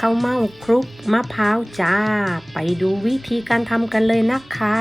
ข้าวเม่าคลุกมะพร้าวจ้า ไปดูวิธีการทำกันเลยนะคะ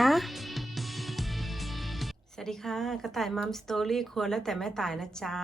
สวัสดีค่ะ กระต่ายมัมสตอรี่ครัวแล้วแต่แม่ต่ายนะจ๊ะ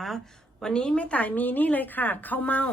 วันนี้แม่ต่ายมีนี่เลยค่ะข้าวเม่า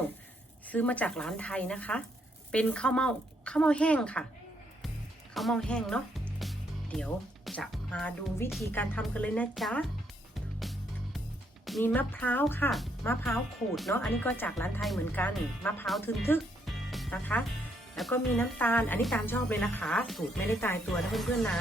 ซื้อมาจากร้านไทยนะคะ เป็นข้าวเม่าข้าวเม่าแห้งค่ะข้าวเม่าแห้งเนาะเดี๋ยวจะมาดูวิธีการทำกันเลยนะจ๊ะมีมะพร้าวค่ะ มะพร้าวขูดเนาะ อันนี้ก็จากร้านไทยเหมือนกัน มะพร้าวทึนทึก นะคะ แล้วก็มีน้ำตาล อันนี้ตามชอบเลยนะคะ สูตรไม่ได้ตายตัวนะเพื่อนๆนะ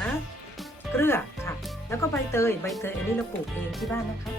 เกลือค่ะ แล้วก็ใบเตย ใบเตยอันนี้เราปลูกเองที่บ้านนะคะ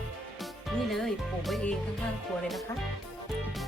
นี่เลยปลูกไว้เองข้างๆครัวเลยนะคะ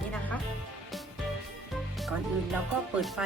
นี่นะคะ ก่อนอื่นเราก็เปิดไฟ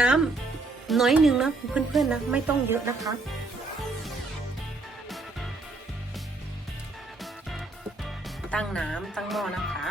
น้ำน้อยนึงนะเพื่อนๆนะ ไม่ต้องเยอะนะคะตั้งน้ำตั้งหม้อนะคะ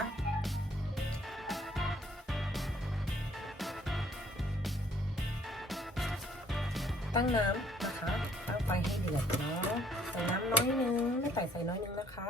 ตั้งน้ำนะคะ ตั้งไฟให้เดือดเนาะใส่น้ำน้อยนึง ไม่ใส่ใส่น้อยนึงนะคะ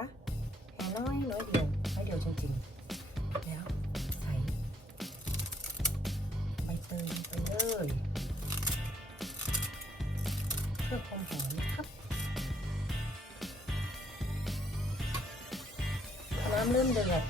แค่น้อยน้อยเดียวน้อยเดียวจริงๆ แล้วใส่ใบเตยไปเลยเพื่อความหอมนะครับน้ำเริ่มเดือด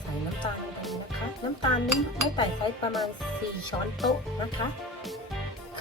ใส่น้ำตาลลงไปนะคะ น้ำตาลนี้ไม่ใส่ไซส์ประมาณ 4 ช้อนโต๊ะนะคะ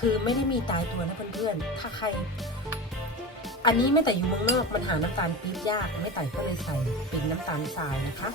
คือไม่ได้มีตายตัวนะเพื่อนๆ ถ้าใคร อันนี้ไม่แต่อยู่เมืองนอกมันหาน้ำตาลปี๊บยากไม่แต่ก็เลยใส่เป็นน้ำตาลทรายนะคะ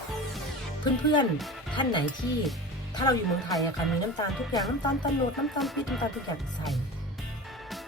เพื่อนๆ ท่านไหนที่ถ้าเราอยู่เมืองไทยอะค่ะมีน้ำตาลทุกอย่างน้ำตาลตะโนดน้ำตาลปี๊บน้ำตาลทุกอย่างใส่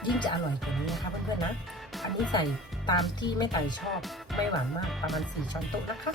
ยิ่งจะอร่อยกว่านี้นะคะเพื่อนๆนะ อันนี้ใส่ตามที่แม่ไต่ชอบไม่หวานมากประมาณ 4 ช้อนโต๊ะนะคะ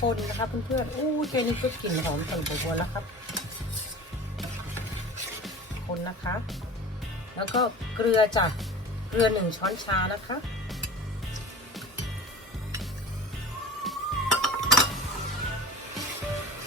คนนะคะเพื่อนๆอู้เจนี่ก็กลิ่นหอมสั่นตัวแล้วครับ คนนะคะ แล้วก็เกลือจากเกลือหนึ่งช้อนชานะคะ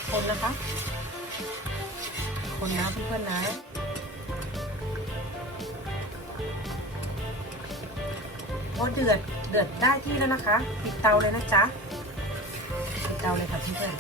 คนนะคะ คนนะเพื่อนๆนะพอเดือดเดือดได้ที่แล้วนะคะ ปิดเตาเลยนะจ๊ะ เตาเลยค่ะเพื่อนๆ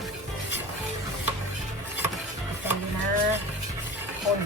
เตาเลยนะคน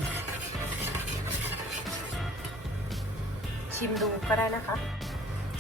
ชิมดูก็ได้นะคะ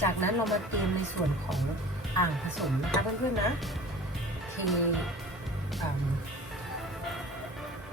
จากนั้นเรามาเตรียมในส่วนของอ่างผสมนะคะเพื่อนๆนะเท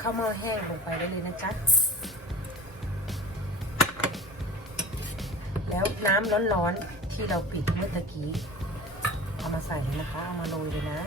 ข้าวหม้อแห้งลงไปได้เลยนะจ๊ะแล้วน้ำร้อนๆที่เราปิดเมื่อตะกี้ เอามาใส่เลยนะคะ เอามาโรยเลยนะ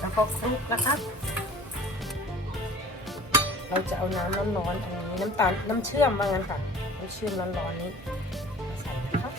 แล้วก็คลุกนะคะเราจะเอาน้ำร้อนๆอันนี้น้ำตาลน้ำเชื่อมว่างั้นค่ะน้ำเชื่อมร้อนๆนี้ใส่นะคะ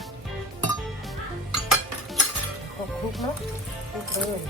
ก็คลุกเนาะคลุกเลย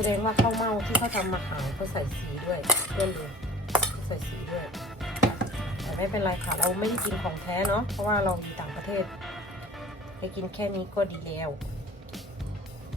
แสดงว่าข้าวเม่าที่เขาทำมาขายเขาใส่สีด้วยเพื่อนดูเขาใส่สีด้วย แต่ไม่เป็นไรค่ะ เราไม่ได้กินของแท้เนาะเพราะว่าเราอยู่ต่างประเทศไปกินแค่นี้ก็ดีแล้ว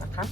นะคะ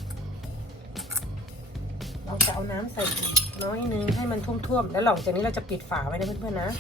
เราจะเอาน้ำใส่อีกน้อยนึงให้มันท่วมๆแล้วหลังจากนี้เราจะปิดฝาไว้นะเพื่อนๆนะ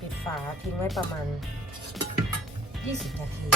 ปิดฝาทิ้งไว้ประมาณ 20 นาที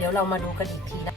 เดี๋ยวเรามาดูกันอีกทีนะ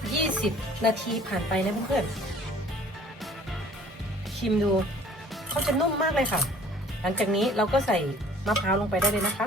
20นาทีผ่านไปนะเพื่อนๆชิมดูเขาจะนุ่มมากเลยค่ะ หลังจากนี้เราก็ใส่มะพร้าวลงไปได้เลยนะคะ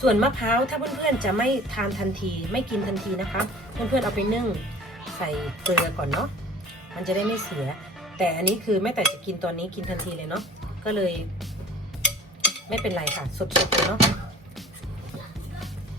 ส่วนมะพร้าวถ้าเพื่อนๆจะไม่ทานทันทีไม่กินทันทีนะคะ เพื่อนๆเอาไปนึ่งใส่เกลือก่อนเนาะมันจะได้ไม่เสีย แต่อันนี้คือแม่แต่จะกินตอนนี้กินทันทีเลยเนาะก็เลย ไม่เป็นไรค่ะสดๆเลยเนาะ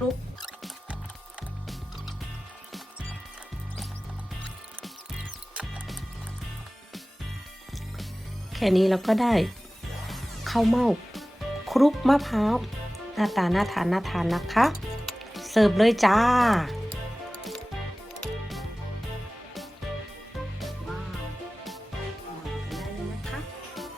ลุกแค่นี้เราก็ได้ข้าวเม่าคลุกมะพร้าวหน้าตาน่าทานน่าทานนะคะ เสิร์ฟเลยจ้า